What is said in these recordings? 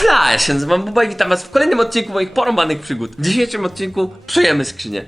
Cześć, nazywam Buba i witam was w kolejnym odcinku moich porąbanych przygód. W dzisiejszym odcinku przejemy skrzynię.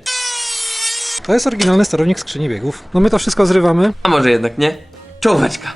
To jest oryginalny sterownik skrzyni biegów. No my to wszystko zrywamy. A może jednak nie? Czołóweczka.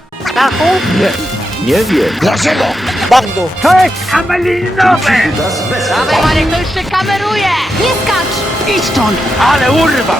Dawaj Marek, to już się kameruje! Nie skacz!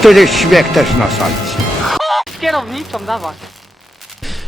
Tyle śmiech też na sali. Z kierownicą, dawaj.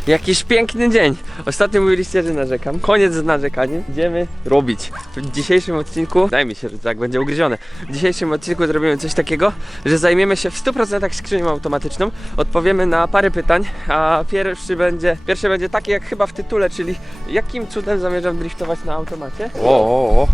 Jakiś piękny dzień. Ostatnio mówiliście, że narzekam. Koniec z narzekaniem. Idziemy robić. W dzisiejszym odcinku, daj mi się, że tak będzie ugryzione. W dzisiejszym odcinku zrobimy coś takiego, że zajmiemy się w 100% skrzynią automatyczną. Odpowiemy na parę pytań, a pierwszy będzie, pierwszy będzie taki jak chyba w tytule, czyli jakim cudem zamierzam driftować na automacie. O, o, o.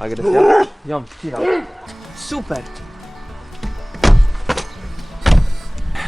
Agresja. Ją, chwila. Super.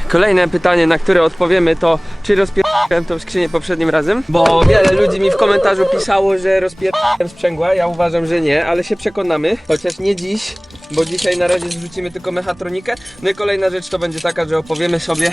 Kolejne pytanie, na które odpowiemy to czy rozpierdałem tą skrzynię poprzednim razem? Bo wiele ludzi mi w komentarzu pisało, że rozpierdałem sprzęgła, ja uważam, że nie, ale się przekonamy, chociaż nie dziś, bo dzisiaj na razie zrzucimy tylko mechatronikę. No i kolejna rzecz to będzie taka, że opowiemy sobie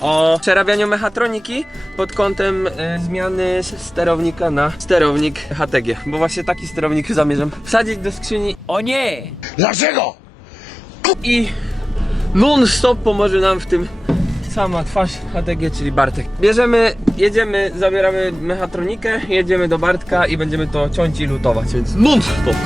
o przerabianiu mechatroniki pod kątem e, zmiany sterownika na sterownik HTG, bo właśnie taki sterownik zamierzam wsadzić do skrzyni. O nie! Dlaczego? i non-stop pomoże nam w tym sama twarz HTG, czyli Bartek. Bierzemy, jedziemy, zabieramy mechatronikę, jedziemy do Bartka i będziemy to ciąć i lutować, więc non-stop.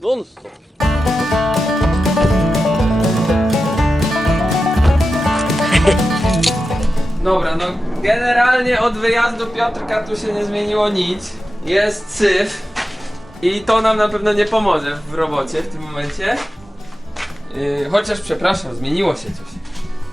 Non-stop. Dobra, no generalnie od wyjazdu Piotrka tu się nie zmieniło nic. Jest syf i to nam na pewno nie pomoże w robocie w tym momencie. Yy, chociaż przepraszam, zmieniło się coś.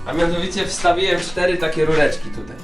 A mianowicie wstawiłem cztery takie rureczki tutaj.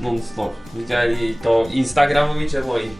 Non stop. Widzieli to Instagramowicze moi.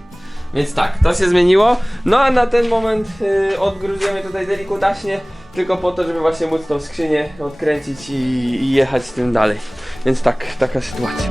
Więc tak, to się zmieniło. No a na ten moment yy, odgruziemy tutaj delikutaśnie, tylko po to, żeby właśnie móc tą skrzynię odkręcić i, i jechać z tym dalej. Więc tak, taka sytuacja.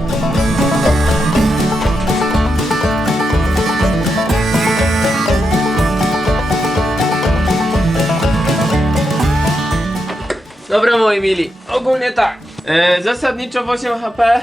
Dobra moi mili, ogólnie tak. E, zasadniczo w 8 HP.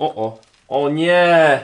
O o, o nie!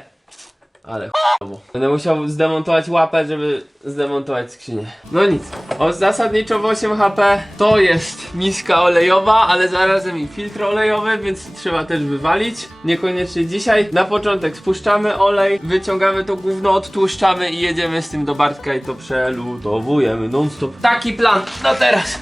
Ale ch**owo. Będę musiał zdemontować łapę, żeby zdemontować skrzynię. No nic. O, zasadniczo w 8 HP to jest miska olejowa, ale zarazem i filtr olejowy, więc trzeba też wywalić. Niekoniecznie dzisiaj. Na początek spuszczamy olej, wyciągamy to gówno, odtłuszczamy i jedziemy z tym do Bartka i to przelutowujemy non stop. Taki plan na teraz.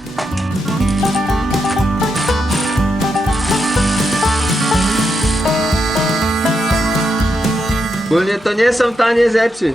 Ogólnie to nie są tanie rzeczy.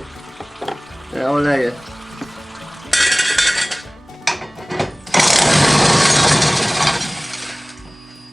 Te oleje.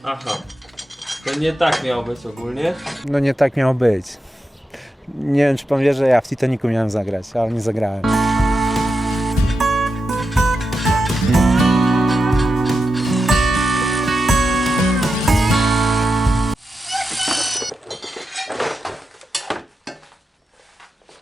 Aha. To nie tak miało być ogólnie. No nie tak miało być. Nie wiem, czy pan wie, że ja w Titanicu miałem zagrać, ale nie zagrałem.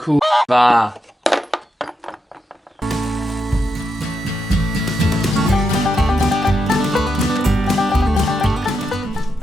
Kurwa.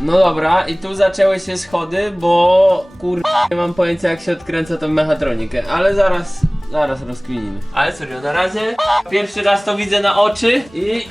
No dobra, i tu zaczęły się schody, bo kurwa nie mam pojęcia jak się odkręca tą mechatronikę, ale zaraz, zaraz rozkminimy. Ale serio, na razie pierwszy raz to widzę na oczy i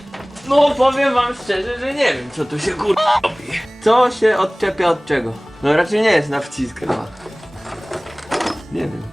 no powiem wam szczerze, że nie wiem co tu się kurwa robi. Co się odczepia od czego? No raczej nie jest na wcisk chyba. Nie wiem,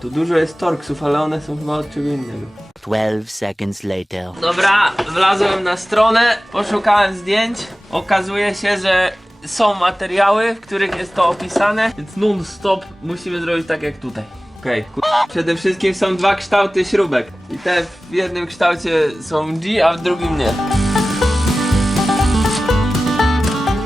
Tu dużo jest torksów, ale one są chyba od czego innego. 12 seconds later. Dobra, wlazłem na stronę, poszukałem zdjęć. Okazuje się, że są materiały, w których jest to opisane, więc non-stop musimy zrobić tak jak tutaj. Okej, okay. przede wszystkim są dwa kształty śrubek. I te w jednym kształcie są G, a w drugim nie.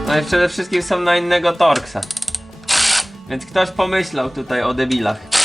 No i przede wszystkim są na innego torksa. Więc ktoś pomyślał tutaj o debilach.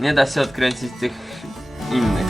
Nie da się odkręcić tych innych.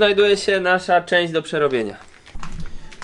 Znajduje się nasza część do przerobienia.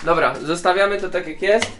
Dobra, zostawiamy to tak jak jest.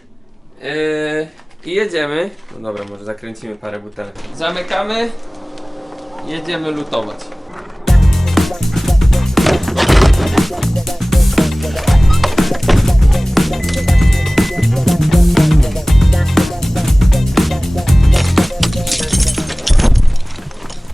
Yy, I jedziemy. No dobra, może zakręcimy parę butelek. Zamykamy. Jedziemy lutować.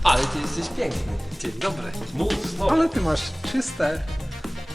Ale ty jesteś piękny. Dzień dobry. Mów. Ale ty masz czyste,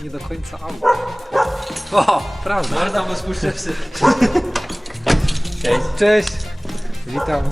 nie do końca auto. O, prawda. Morda mu spuszczę psy. Cześć. Cześć. Witam.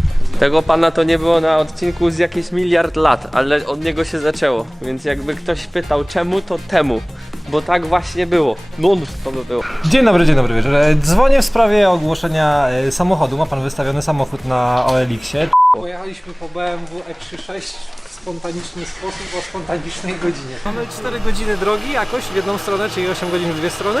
Tego pana to nie było na odcinku z jakieś miliard lat, ale od niego się zaczęło. Więc jakby ktoś pytał czemu, to temu. Bo tak właśnie było. Non to by było. Dzień dobry, dzień dobry wieczór. E, Dzwonię w sprawie ogłoszenia e, samochodu. Ma pan wystawiony samochód na OLX-ie. Pojechaliśmy po BMW E36 w spontaniczny sposób o spontanicznej godzinie. Mamy 4 godziny drogi jakoś w jedną stronę, czyli 8 godzin w dwie strony.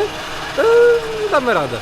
Eee, damy radę.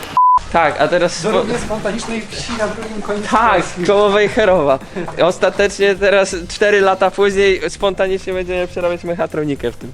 Tak, a teraz... Spo... Do równie spontanicznej wsi na drugim końcu Tak, Polski. koło Wejherowa. Ostatecznie teraz 4 lata później spontanicznie będziemy przerabiać mechatronikę w tym.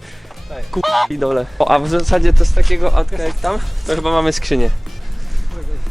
Ku... dole. O, a w zasadzie to z takiego autka jak tam, to chyba mamy skrzynię.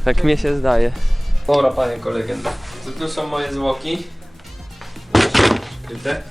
Tak mnie się zdaje. Dobra, panie kolegendo. To tu są moje zwłoki. Skryte.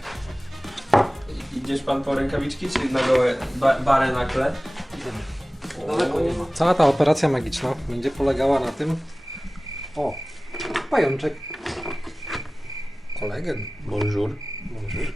Idziesz pan po rękawiczki, czy na gołe ba barę na kle? Daleko no, nie ma. Cała ta operacja magiczna będzie polegała na tym. O, pajączek. Kolegen. Bonjour. Bonjour.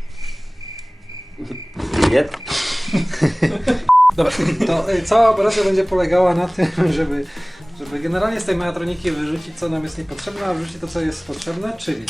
Jet. Dobra, to y, cała operacja będzie polegała na tym, żeby, żeby generalnie z tej meatroniki wyrzucić co nam jest niepotrzebne, a wrzucić to co jest potrzebne, czyli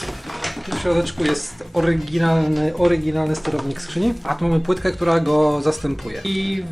tu w środeczku jest oryginalny, oryginalny sterownik skrzyni, a tu mamy płytkę, która go zastępuje. I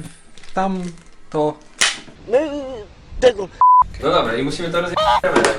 tam to No dobra, i musimy to rozwiązać.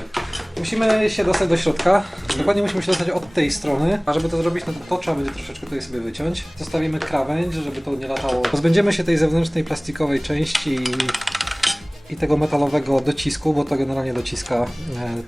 Musimy się dostać do środka. Dokładnie musimy się dostać od tej strony. A żeby to zrobić, no to, to trzeba będzie troszeczkę tutaj sobie wyciąć. Zostawimy krawędź, żeby to nie latało. Pozbędziemy się tej zewnętrznej plastikowej części i, i tego metalowego docisku, bo to generalnie dociska e,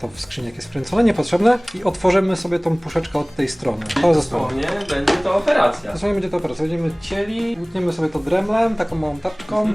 to w skrzyni jak jest wkręcone, niepotrzebne. I otworzymy sobie tą puszeczkę od tej strony. To zostało. Dosłownie będzie to operacja. Dosłownie będzie to operacja. Będziemy cieli, utniemy sobie to dremlem, taką małą taczką.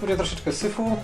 Będzie troszeczkę syfu.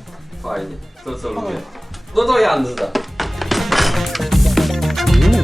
Fajnie, to co lubię. No to Janzda. Dzień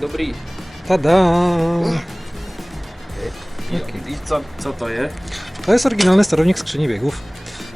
dobry. Tada! I co, co to jest? To jest oryginalny sterownik skrzyni biegów.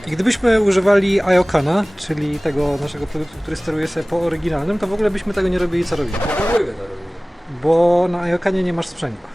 I gdybyśmy używali Iokana, czyli tego naszego produktu, który steruje sobie po oryginalnym, to w ogóle byśmy tego nie robili co robimy. Bo na Iokanie nie masz sprzęgła.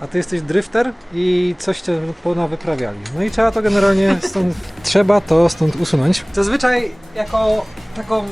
A ty jesteś drifter i coś cię pona wyprawiali. No i trzeba to generalnie stąd, trzeba to stąd usunąć. Zazwyczaj jako taką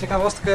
ciekawostkę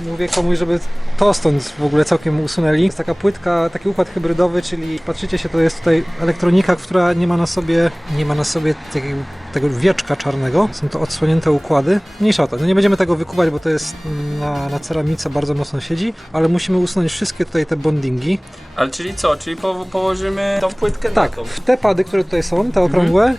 mówię komuś, żeby to stąd w ogóle całkiem usunęli. Jest taka płytka, taki układ hybrydowy, czyli patrzycie się, to jest tutaj elektronika, która nie ma na sobie, nie ma na sobie takiego, tego wieczka czarnego. Są to odsłonięte układy. Mniejsza o to. No nie będziemy tego wykuwać, bo to jest na, na ceramice bardzo mocno siedzi, ale musimy usunąć wszystkie tutaj te bondingi. Ale czyli co? Czyli po, położymy tą płytkę Tak, na w te pady, które tutaj są, te okrągłe,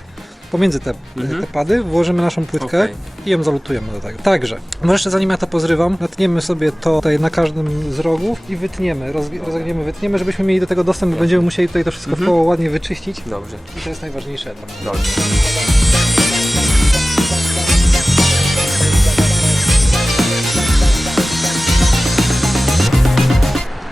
pomiędzy te, Mhm. te pady włożymy naszą płytkę Okej. i ją zalutujemy do tego. Także, może jeszcze zanim ja to pozrywam, natniemy sobie to tutaj na każdym z rogów i wytniemy, rozwi- rozegniemy, wytniemy, żebyśmy mieli do tego dostęp, bo będziemy musieli tutaj to wszystko Mhm. w koło ładnie wyczyścić Dobrze, i to jest najważniejszy etap. dobrze.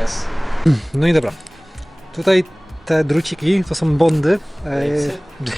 Jest. No i dobra. Tutaj te druciki to są bondy. E,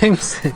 Jamesy?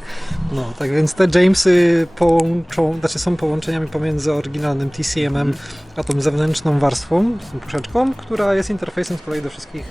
No, tak więc te Jamesy połączą, znaczy są połączeniami pomiędzy oryginalnym TCM-em a tą zewnętrzną warstwą, tą puszeczką, która jest interfejsem z kolei do wszystkich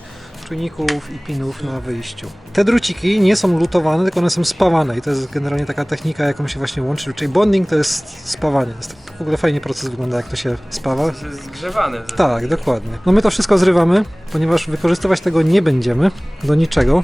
czujników i pinów na wyjściu. Te druciki nie są lutowane, tylko one są spawane i to jest generalnie taka technika, jaką się właśnie łączy, czyli bonding to jest spawanie. To jest w ogóle fajnie proces wygląda, jak to się spawa. To jest zgrzewane. Tak, dokładnie. No my to wszystko zrywamy, ponieważ wykorzystywać tego nie będziemy do niczego.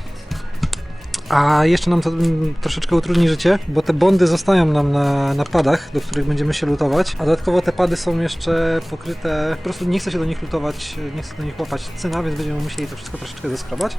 A jeszcze nam to mm, troszeczkę utrudni życie, bo te bondy zostają nam na, na padach, do których będziemy się lutować, a dodatkowo te pady są jeszcze pokryte, po prostu nie chce się do nich lutować, nie chce do nich łapać cyna, więc będziemy musieli to wszystko troszeczkę zeskrobać.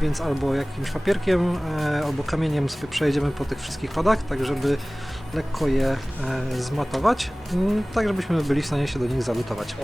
Więc albo jakimś papierkiem, e, albo kamieniem sobie przejedziemy po tych wszystkich padach, tak żeby lekko je e, zmatować, mm, tak żebyśmy byli w stanie się do nich zalutować.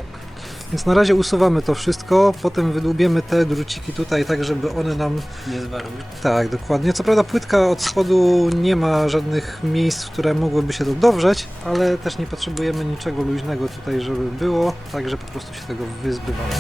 Więc na razie usuwamy to wszystko, potem wydłubiemy te druciki tutaj tak, żeby one nam Nie zwaruj. tak, dokładnie. Co prawda płytka od spodu nie ma żadnych miejsc, w które mogłyby się to dowrzeć, ale też nie potrzebujemy niczego luźnego tutaj, żeby było, także po prostu się tego wyzbywamy.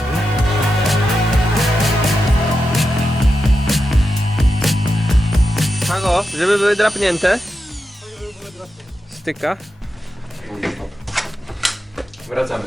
Hago, żeby były drapnięte. Wracamy.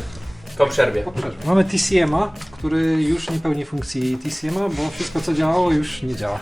Po przerwie. Po przerwie. Mamy TCM-a, który już nie pełni funkcji TCM-a, bo wszystko co działało już nie działa.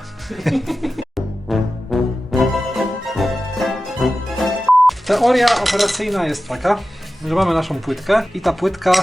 Teoria operacyjna jest taka, że mamy naszą płytkę i ta płytka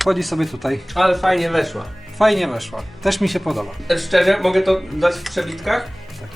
wchodzi sobie tutaj. Ale fajnie weszła. Fajnie weszła. Też mi się podoba. Szczerze, mogę to dać w przebitkach?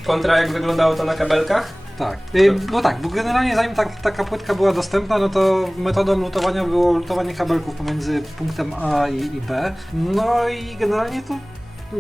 Kontra jak wyglądało to na kabelkach? Tak. Y, No tak, bo generalnie zanim tak, taka płytka była dostępna, no to metodą lutowania było lutowanie kabelków pomiędzy punktem A i, i B. No i generalnie to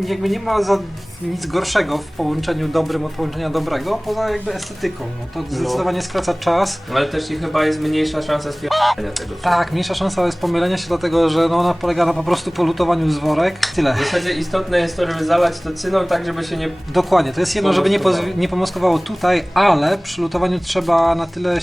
jakby nie ma za nic gorszego w połączeniu dobrym od połączenia dobrego, poza jakby estetyką. No to zdecydowanie skraca czas. Ale też i chyba jest mniejsza szansa spierdolenia tego. Tak, mniejsza szansa jest pomylenia się, dlatego że no ona polega na po prostu polutowaniu z worek. Tyle. W zasadzie istotne jest to, żeby zalać to cyną tak, żeby się nie... Dokładnie, to jest jedno, żeby nie, nie pomoskowało tutaj, ale przy lutowaniu trzeba na tyle y,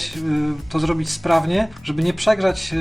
to zrobić sprawnie, żeby nie przegrzać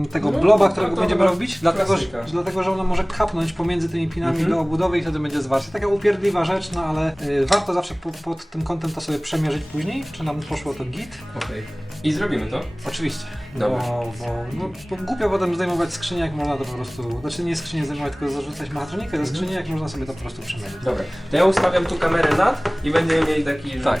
y, tego No, bloba, to- którego będziemy chyba robić, dlatego dlatego, że ona może kapnąć pomiędzy tymi pinami Mhm. do obudowy i wtedy będzie zwarcie. Taka upierdliwa rzecz, no ale y, warto zawsze po, pod tym kątem to sobie przemierzyć później, czy nam poszło to git. Okej. I zrobimy to? Oczywiście. Dobra. Bo, bo, no, bo głupio potem zdejmować skrzynię, jak można to po prostu, znaczy nie skrzynię zdejmować, tylko zarzucać mechatronikę ze skrzyni, jak można sobie to po prostu przemierzyć. Dobra. To ja ustawiam tu kamerę nad i będziemy mieli taki Tak.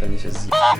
Ten się z... Dobra.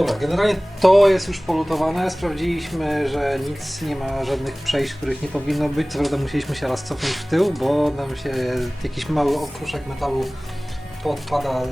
Dobra, generalnie to jest już polutowane. Sprawdziliśmy, że nic nie ma żadnych przejść, których nie powinno być. Co prawda musieliśmy się raz cofnąć w tył, bo nam się jakiś mały okruszek metalu podpada mm,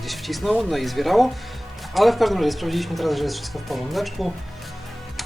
gdzieś wcisnął, no i zwierało. Ale w każdym razie sprawdziliśmy teraz, że jest wszystko w porządeczku.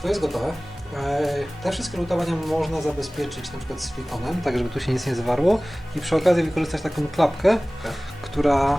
To jest gotowe. E, Te wszystkie lutowania można zabezpieczyć na przykład z silikonem, tak żeby tu się nic nie zwarło i przy okazji wykorzystać taką klapkę, Tak. która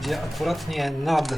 idzie akuratnie nad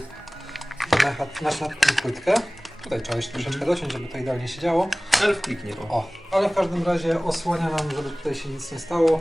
na, na, na tę płytkę. Tutaj trzeba jeszcze troszeczkę dociąć, żeby to idealnie się działo. Self kliknie. O. O, ale w każdym razie osłania nam, żeby tutaj się nic nie stało.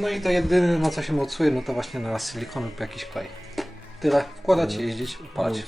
No i to jedyne na co się mocuje, no to właśnie na silikon lub jakiś klej. Tyle. Wkładać, jeździć, upalać.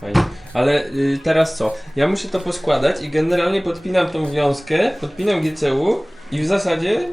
Fajnie. Ale y, teraz co? Ja muszę to poskładać i generalnie podpinam tą wiązkę, podpinam GCU i w zasadzie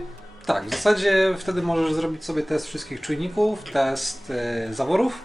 Tak, w zasadzie wtedy możesz zrobić sobie test wszystkich czujników, test e, zaworów.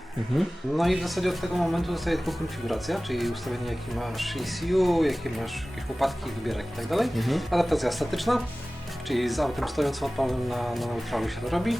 No i w zasadzie od tego momentu zostaje tylko konfiguracja, czyli ustawienie jaki masz ECU, jakie masz jakieś łopatki, wybierak i tak dalej. Adaptacja statyczna, czyli z autem stojącym odpalonym na, na neutralu się to robi.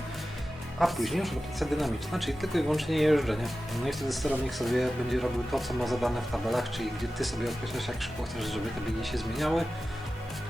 A później już adaptacja dynamiczna, czyli tylko i wyłącznie jeżdżenie. No i wtedy sterownik sobie będzie robił to, co ma zadane w tabelach, czyli gdzie ty sobie określasz, jak szybko chcesz, żeby te biegi się zmieniały.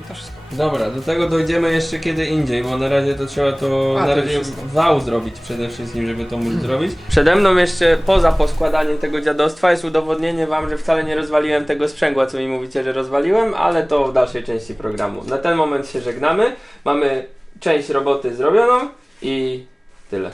I to wszystko. Dobra, do tego dojdziemy jeszcze kiedy indziej, bo na razie to trzeba to A, na to razie już wszystko. wał zrobić przede wszystkim, żeby to móc zrobić. Przede mną jeszcze poza poskładaniem tego dziadostwa jest udowodnienie wam, że wcale nie rozwaliłem tego sprzęgła, co mi mówicie, że rozwaliłem, ale to w dalszej części programu. Na ten moment się żegnamy. Mamy część roboty zrobioną i tyle.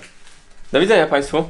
Do widzenia Państwu.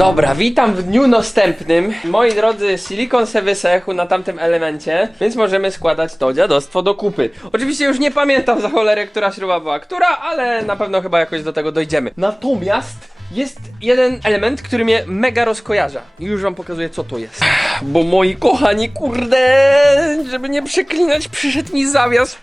Dobra, witam w dniu następnym. Moi drodzy, silikon se wysechł na tamtym elemencie, więc możemy składać to dziadostwo do kupy. Oczywiście już nie pamiętam za cholerę, która śruba była która, ale na pewno chyba jakoś do tego dojdziemy. Natomiast jest jeden element, który mnie mega rozkojarza. I już wam pokazuję, co to jest. Bo moi kochani, kurde, żeby nie przeklinać, przyszedł mi zawias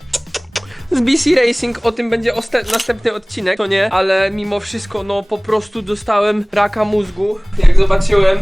z BC Racing, o tym będzie następny odcinek, to nie, ale mimo wszystko, no po prostu dostałem raka mózgu, jak zobaczyłem.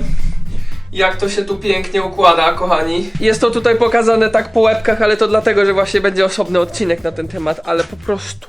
Jak to się tu pięknie układa, kochani. Jest to tutaj pokazane tak po łebkach, ale to dlatego, że właśnie będzie osobny odcinek na ten temat, ale po prostu.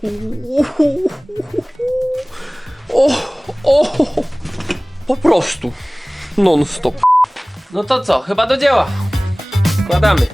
O, o, po prostu. Non stop. No to co, chyba do dzieła. Wkładamy.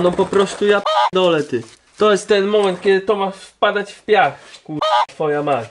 No po prostu ja dole ty. To jest ten moment, kiedy to ma wpadać w piach. Kurwa, twoja mać.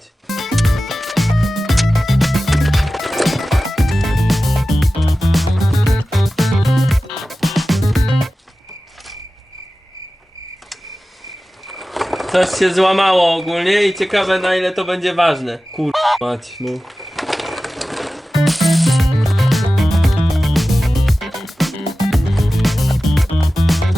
Coś się złamało ogólnie i ciekawe na ile to będzie ważne. Kurwa mać, no.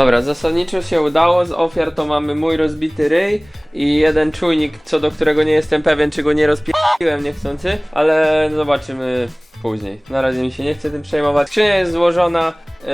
Dobra, zasadniczo się udało. Z ofiar to mamy mój rozbity ryj i jeden czujnik, co do którego nie jestem pewien, czy go nie rozpiłem niechcący, ale zobaczymy później. Na razie mi się nie chce tym przejmować. Skrzynia jest złożona, yy,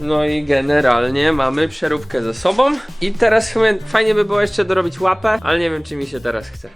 no i generalnie mamy przeróbkę ze sobą. I teraz chyba fajnie by było jeszcze dorobić łapę, ale nie wiem, czy mi się teraz chce.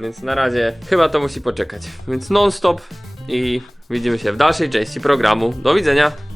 Więc na razie chyba to musi poczekać. Więc non-stop i widzimy się w dalszej części programu. Do widzenia!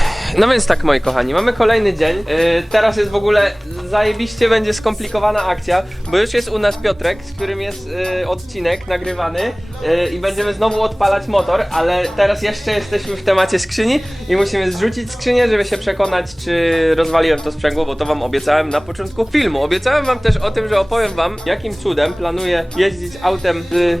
No więc tak, moi kochani, mamy kolejny dzień. Yy, teraz jest w ogóle zajebiście będzie skomplikowana akcja, bo już jest u nas Piotrek, z którym jest yy, odcinek nagrywany yy, i będziemy znowu odpalać motor, ale teraz jeszcze jesteśmy w temacie skrzyni i musimy zrzucić skrzynię, żeby się przekonać, czy rozwaliłem to sprzęgło, bo to wam obiecałem na początku filmu. Obiecałem wam też o tym, że opowiem wam, jakim cudem planuję jeździć autem z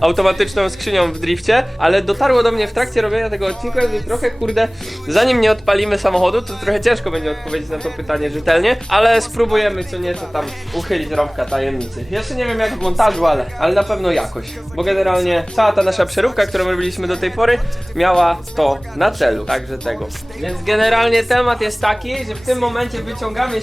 automatyczną skrzynią w drifcie, ale dotarło do mnie w trakcie robienia tego odcinka, że trochę kurde, zanim nie odpalimy samochodu, to trochę ciężko będzie odpowiedzieć na to pytanie rzetelnie, ale spróbujemy co nieco tam uchylić rąbka tajemnicy. Jeszcze nie wiem jak w montażu, ale, ale na pewno jakoś, bo generalnie cała ta nasza przeróbka, którą robiliśmy do tej pory, miała to na celu, także tego. Więc generalnie temat jest taki, że w tym momencie wyciągamy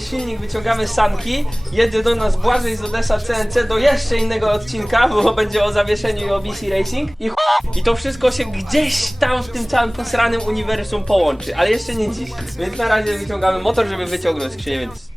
silnik, wyciągamy sanki, jedzie do nas Błażej z Odessa CNC do jeszcze innego odcinka, bo będzie o zawieszeniu i o BC Racing i ch... I to wszystko się gdzieś tam w tym całym posranym uniwersum połączy, ale jeszcze nie dziś. Więc na razie wyciągamy motor, żeby wyciągnąć skrzynię, więc...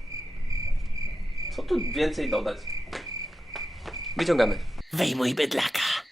Co tu więcej dodać? Wyciągamy. Wyjmuj bydlaka.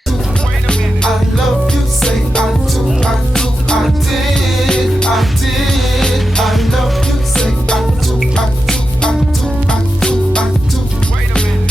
I love you, say I do, I do, I did, I did. I love you, say I do, I do, I do, I do, I do.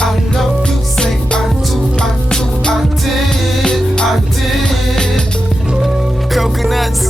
I love you, say I do, I do, I did, I did. Coconuts,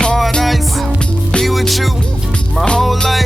hard ice, be with you my whole life.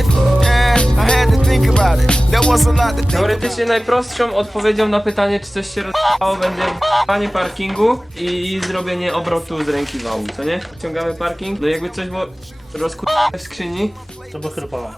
Think about it. There was a lot to think about. Teoretycznie najprostszą odpowiedzią na pytanie, czy coś się rozjechało, będzie panie parkingu i zrobienie obrotu z ręki wału, co nie? Ciągamy parking, no jakby coś było rozkurwane w skrzyni, To by chrypała.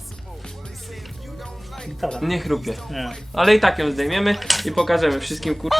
Gitara. nie chrupie. Nie. Ale i tak ją zdejmiemy i pokażemy wszystkim kur...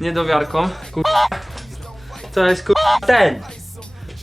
niedowiarkom. Kur... To jest kur... ten!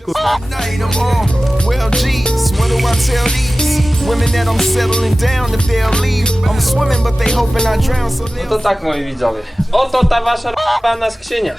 Night I'm on. Well, geez, what do I tell these women that I'm settling down if they'll leave? I'm swimming, but they hoping I drown, so No to tak moi widzowie. Oto ta wasza r***ana skrzynia.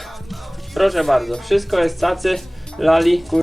Proszę bardzo, wszystko jest cacy, lali, kur...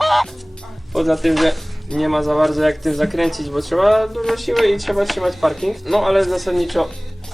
Poza tym, że nie ma za bardzo jak tym zakręcić, bo trzeba dużo siły i trzeba trzymać parking. No ale zasadniczo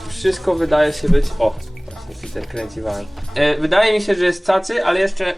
wszystko wydaje się być... O, właśnie Peter kręci wałem. E, wydaje mi się, że jest cacy, ale jeszcze...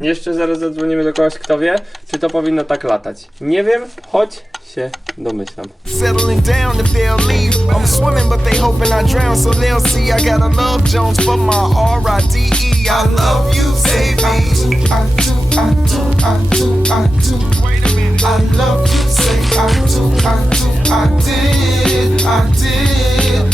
Jeszcze zaraz zadzwonimy do kogoś, kto wie, czy to powinno tak latać. Nie wiem, choć się domyślam. E.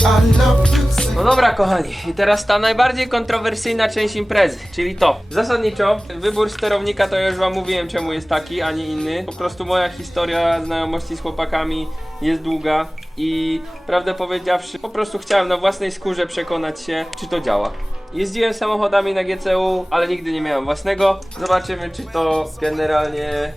I love you, No dobra, kochani, i teraz ta najbardziej kontrowersyjna część imprezy, czyli to. Zasadniczo, wybór sterownika to już wam mówiłem, czemu jest taki, a nie inny. Po prostu moja historia znajomości z chłopakami jest długa i prawdę powiedziawszy, po prostu chciałem na własnej skórze przekonać się, czy to działa. Jeździłem samochodami na GCU, ale nigdy nie miałem własnego. Zobaczymy, czy to generalnie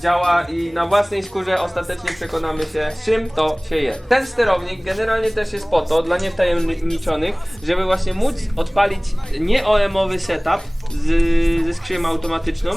działa i na własnej skórze ostatecznie przekonamy się, z czym to się je. Ten sterownik generalnie też jest po to, dla niewtajemniczonych, żeby właśnie móc odpalić nie OM-owy setup z, ze skrzynią automatyczną,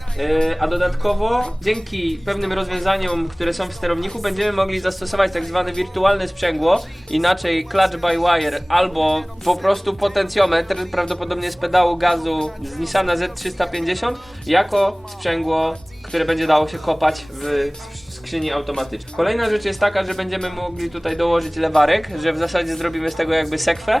Yy, A dodatkowo dzięki pewnym rozwiązaniom, które są w sterowniku, będziemy mogli zastosować tak zwane wirtualne sprzęgło, inaczej clutch by wire, albo po prostu potencjometr, prawdopodobnie z pedału gazu z Nissana Z350, jako sprzęgło, które będzie dało się kopać w skrzyni automatycznej. Kolejna rzecz jest taka, że będziemy mogli tutaj dołożyć lewarek, że w zasadzie zrobimy z tego jakby sekwę.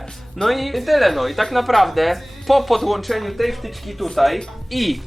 No i tyle no. I tak naprawdę po podłączeniu tej wtyczki tutaj i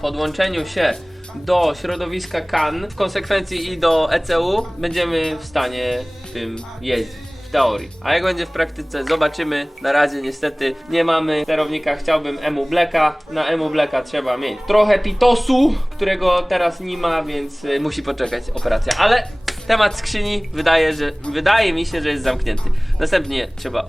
podłączeniu się do środowiska CAN, w konsekwencji i do ECU, będziemy w stanie tym jeździć. Teorii. A jak będzie w praktyce, zobaczymy. Na razie niestety nie mamy sterownika. Chciałbym EMU Blacka. Na EMU Blacka trzeba mieć trochę pitosu, którego teraz nie ma, więc y, musi poczekać operacja. Ale temat skrzyni wydaje, że, wydaje mi się, że jest zamknięty. Następnie trzeba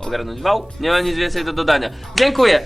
ogarnąć wał. Nie ma nic więcej do dodania. Dziękuję.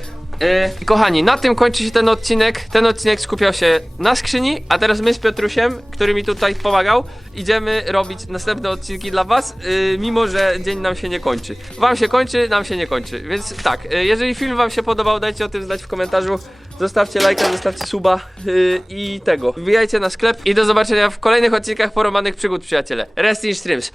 Yy, kochani, na tym kończy się ten odcinek. Ten odcinek skupiał się na skrzyni, a teraz my z Piotrusiem, który mi tutaj pomagał, idziemy robić następne odcinki dla Was, yy, mimo że dzień nam się nie kończy. Wam się kończy, nam się nie kończy. Więc tak, yy, jeżeli film Wam się podobał, dajcie o tym znać w komentarzu. Zostawcie lajka, zostawcie suba yy, i tego. Wbijajcie na sklep i do zobaczenia w kolejnych odcinkach poromanych przygód, przyjaciele. Rest in streams.